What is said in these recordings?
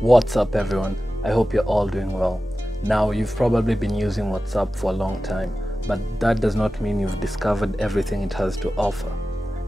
What's up, everyone? I hope you're all doing well. Now, you've probably been using WhatsApp for a long time, but that does not mean you've discovered everything it has to offer.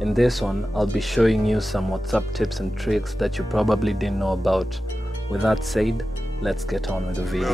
In this one, I'll be showing you some WhatsApp tips and tricks that you probably didn't know about. With that said, let's get on with the video.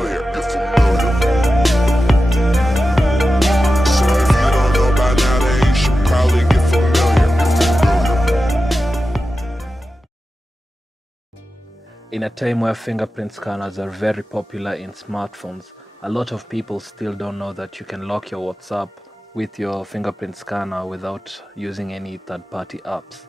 In a time where fingerprint scanners are very popular in smartphones, a lot of people still don't know that you can lock your WhatsApp with your fingerprint scanner without using any third party apps.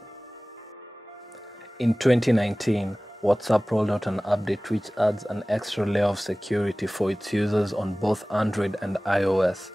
In 2019, WhatsApp rolled out an update which adds an extra layer of security for its users on both Android and iOS.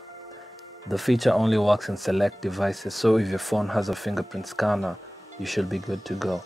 The feature only works in select devices, so if your phone has a fingerprint scanner, you should be good to go.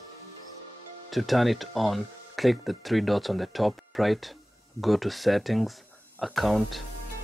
To turn it on, click the three dots on the top right, go to Settings, Account,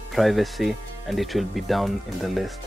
Privacy, and it will be down in the list.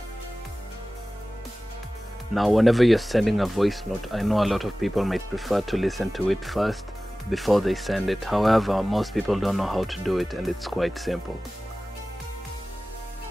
Now, whenever you're sending a voice note, I know a lot of people might prefer to listen to it first before they send it. However, most people don't know how to do it, and it's quite simple.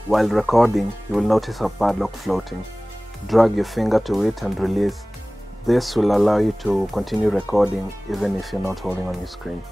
While recording, you will notice a padlock floating. Drag your finger to it and release. This will allow you to continue recording even if you're not holding on your screen.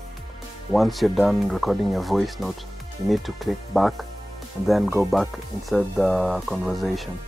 Once you're done recording your voice note, you need to click back and then go back inside the conversation.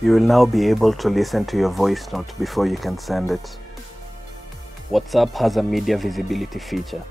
You will now be able to listen to your voice note before you can send it. WhatsApp has a media visibility feature.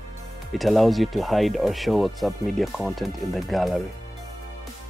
It allows you to hide or show WhatsApp media content in the gallery.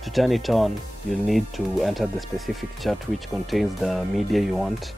To turn it on, you'll need to enter the specific chat which contains the media you want.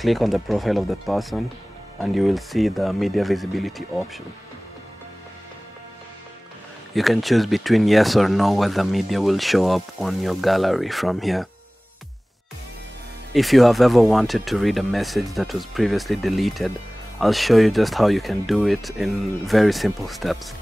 Click on the profile of the person and you will see the media visibility option. You can choose between yes or no whether media will show up on your gallery from here. If you have ever wanted to read a message that was previously deleted, I'll show you just how you can do it in very simple steps.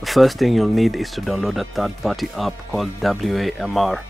The first thing you'll need is to download a third-party app called WAMR.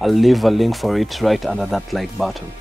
I'll leave a link for it right under that like button.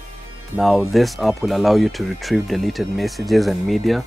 Now this app will allow you to retrieve deleted messages and media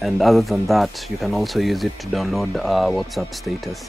and other than that you can also use it to download uh, WhatsApp status.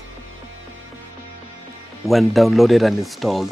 When downloaded and installed,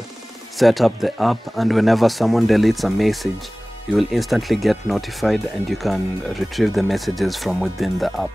set up the app and whenever someone deletes a message you will instantly get notified and you can retrieve the messages from within the app.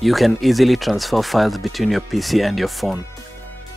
You can easily transfer files between your PC and your phone.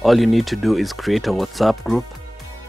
All you need to do is create a WhatsApp group,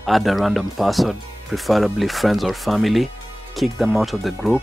add a random password, preferably friends or family, kick them out of the group,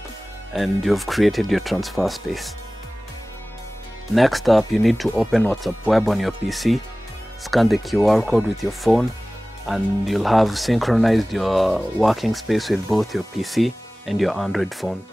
and you've created your transfer space. Next up, you need to open WhatsApp Web on your PC, scan the QR code with your phone, and you'll have synchronized your working space with both your PC and your Android phone.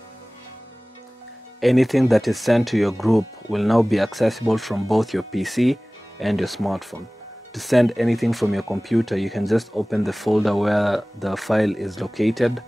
Anything that is sent to your group will now be accessible from both your PC and your smartphone. To send anything from your computer, you can just open the folder where the file is located,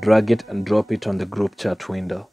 drag it and drop it on the group chat window.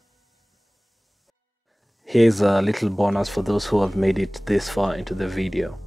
Here's a little bonus for those who have made it this far into the video.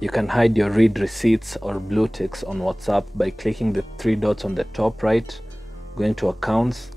You can hide your read receipts or blue ticks on WhatsApp by clicking the three dots on the top right, going to accounts,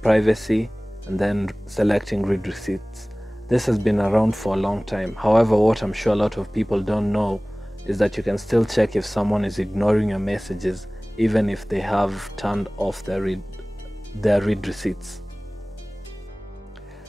privacy, and then selecting read receipts. This has been around for a long time. However, what I'm sure a lot of people don't know is that you can still check if someone is ignoring your messages even if they have turned off their read, their read receipts.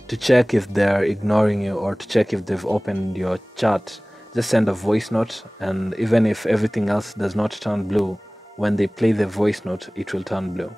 To check if they're ignoring you or to check if they've opened your chat, just send a voice note and even if everything else does not turn blue, when they play the voice note, it will turn blue.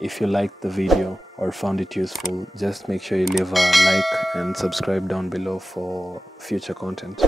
If you liked the video or found it useful, just make sure you leave a like and subscribe down below for future content.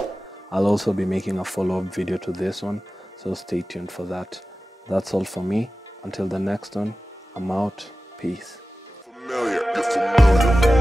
I'll also be making a follow-up video to this one, so stay tuned for that. That's all for me. Until the next one, I'm out. Peace. Familiar,